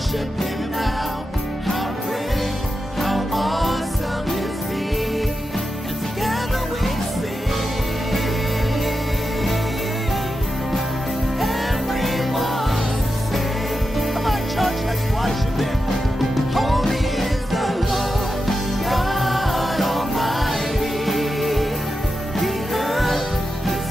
worship Him.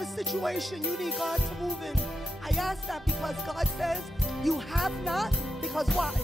have a situation you need God to move in, I ask that because God says you have not because why?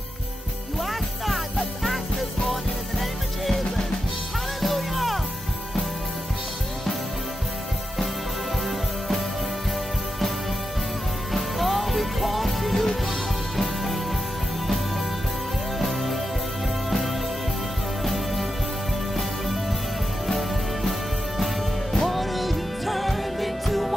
You ask not.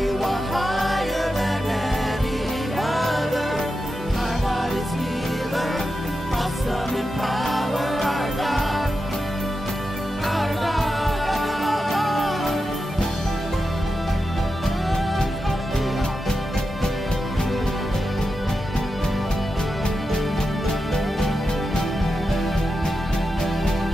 you are high.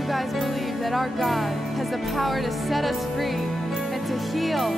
you guys believe that our God has the power to set us free and to heal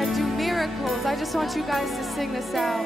and do miracles, I just want you guys to sing this out.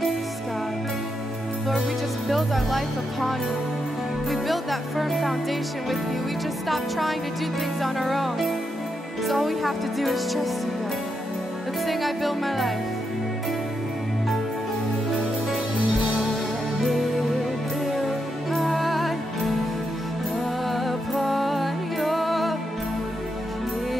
Yes, God. Lord, we just build our life upon you. We build that firm foundation with you. We just stop trying to do things on our own. So all we have to do is trust you, God. Let's sing I Build My Life.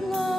Made